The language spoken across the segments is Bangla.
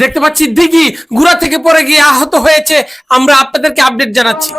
দেখতে পাচ্ছি দিঘি গুড়া থেকে পড়ে গিয়ে আহত হয়েছে। আমরা আপনাদেরকে আপডেট জানাচ্ছি।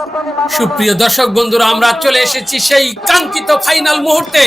সুপ্রিয় দর্শক বন্ধুরা, আমরা চলে এসেছি সেই কাঙ্ক্ষিত ফাইনাল মুহূর্তে।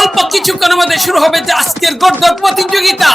অল্প কিছুক্ষণের মধ্যে শুরু হবে যে আজকের গড়দর প্রতিযোগিতা।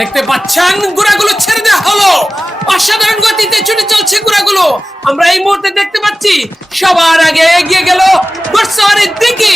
দেখতে পাচ্ছেন, গুড়াগুলো ছেড়ে দেওয়া হলো। অসাধারণ গতিতে ছুটে চলছে গুড়াগুলো। আমরা এই মুহূর্তে দেখতে পাচ্ছি, সবার আগে এগিয়ে গেল দিকে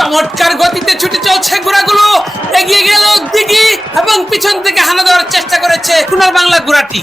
চমৎকার গতিতে ছুটে চলছে ঘোড়াগুলো। এগিয়ে গেল দিঘি এবং পিছন থেকে হানা দেওয়ার চেষ্টা করেছে সোনার বাংলা ঘোড়াটি।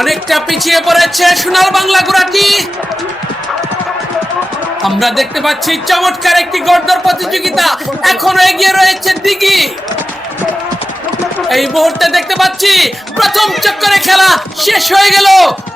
অনেকটা পিছিয়ে পড়েছে সোনার বাংলা ঘোড়াটি। আমরা দেখতে পাচ্ছি চমৎকার একটি গর্দর প্রতিযোগিতা। এখনও এগিয়ে রয়েছে দিঘি। এই মুহূর্তে দেখতে পাচ্ছি প্রথম চক্করে খেলা শেষ হয়ে গেল।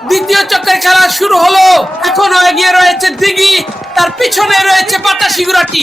দ্বিতীয় চক্করে খেলা শুরু হলো। এখনও এগিয়ে রয়েছে দিঘি, তার পিছনে রয়েছে বাতাসি ঘোড়াটি।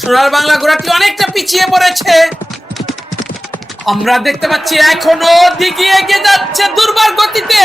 সোনার বাংলা ঘোড়াটি অনেকটা পিছিয়ে পড়েছে। আমরা দেখতে পাচ্ছি এখনও দিঘি এগিয়ে যাচ্ছে দুর্বার গতিতে।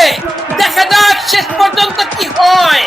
দেখা যাক শেষ পর্যন্ত কি হয়।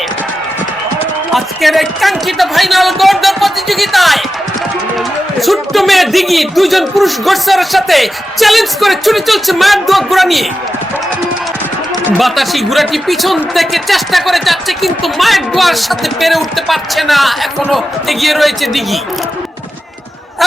আজকের এই কাঙ্ক্ষিত ফাইনাল গর্দর প্রতিযোগিতায় ছোট্ট মেয়ে দিঘি দুজন পুরুষ গোসারের সাথে চ্যালেঞ্জ করে ছুটে চলছে মায়ের দোয়া ঘোড়া নিয়ে। বাতাসি ঘোড়াটি পিছন থেকে চেষ্টা করে যাচ্ছে, কিন্তু মায়ের দোয়ার সাথে পেরে উঠতে পারছে না। এখনও এগিয়ে রয়েছে দিঘি।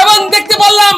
এবং দেখতে বললাম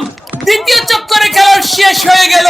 দ্বিতীয় চক্করে খেলা শেষ হয়ে গেল।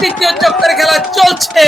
দ্বিতীয় চক্করে খেলা চলছে।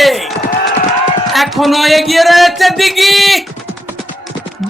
এখনও এগিয়ে রয়েছে দিঘি।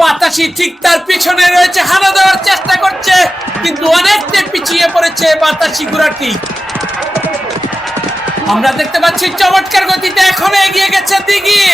বাতাসি ঠিক তার পিছনে রয়েছে, হানা দেওয়ার চেষ্টা করছে, কিন্তু অনেকটা পিছিয়ে পড়েছে বাতাসি ঘোড়াটি। আমরা দেখতে পাচ্ছি চমৎকার গতিতে এখনও এগিয়ে গেছে দিঘি।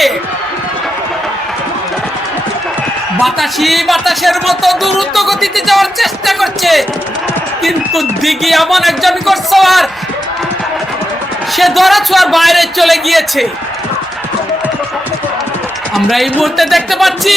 বাতাসি বাতাসের মতো দ্রুত গতিতে যাওয়ার চেষ্টা করছে। কিন্তু দিঘি এমন একজন আর সে ধরা ছোঁয়ার বাইরে চলে গিয়েছে। আমরা এই মুহূর্তে দেখতে পাচ্ছি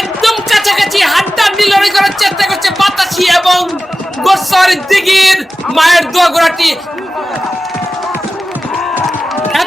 একদম কাছাকাছি হাড্ডাড্ডি লড়াই করার চেষ্টা করছে বাতাসি এবং গোসারি দিঘির মায়ের দোয়া গোড়াটি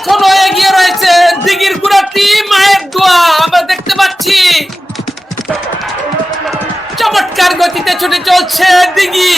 এখনও এগিয়ে রয়েছে দিঘির গোড়াটি মায়ের দোয়া, আমরা দেখতে পাচ্ছি। চমৎকার গতিতে ছুটে চলছে দিঘি।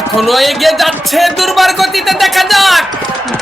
এখনও এগিয়ে যাচ্ছে, দুর্বার গতিতে দেখা যাক।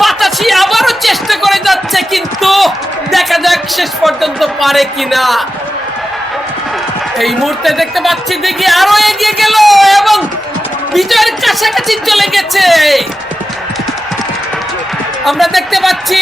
বাতাসি আবারও চেষ্টা করে যাচ্ছে, কিন্তু দেখা যাক শেষ পর্যন্ত পারে কিনা। এই মুহূর্তে দেখতে পাচ্ছি দেখি আরও এগিয়ে গেল এবং বিজয়ের কাছাকাছি চলে গেছে। আমরা দেখতে পাচ্ছি,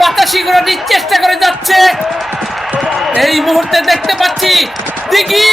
বাতাসি ঘোড়াটির চেষ্টা করে যাচ্ছে। এই মুহূর্তে দেখতে পাচ্ছি দিঘি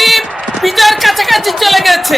বিজয়ের কাছাকাছি চলে গেছে।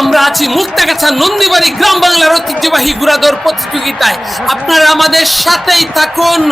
আমরা আছি মুক্তাগাছা নন্দীবাড়ি গ্রাম বাংলার ঐতিহ্যবাহী গুড়াদর প্রতিযোগিতায়। আপনারা আমাদের সাথেই থাকুন।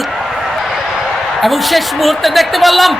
এবং শেষ মুহূর্তে দেখতে পারলাম,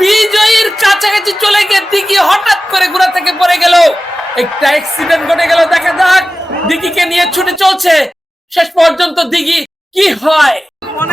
বিজয়ীর কাছাকাছি চলে গিয়ে দিঘি হঠাৎ করে গুড়া থেকে পড়ে গেল। একটা অ্যাক্সিডেন্ট ঘটে গেল, দেখা যাক দিঘিকে নিয়ে ছুটে চলছে। শেষ পর্যন্ত দিঘি কি হয়?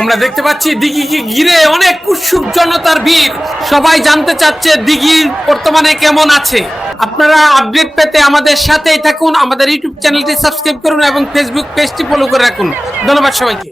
আমরা দেখতে পাচ্ছি দিঘিকে ঘিরে অনেক উৎসুক জনতার ভিড়। সবাই জানতে চাচ্ছে দিঘি বর্তমানে কেমন আছে। আপনারা আপডেট পেতে আমাদের সাথেই থাকুন, আমাদের ইউটিউব চ্যানেলটি সাবস্ক্রাইব করুন এবং ফেসবুক পেজটি ফলো করে রাখুন। ধন্যবাদ সবাইকে।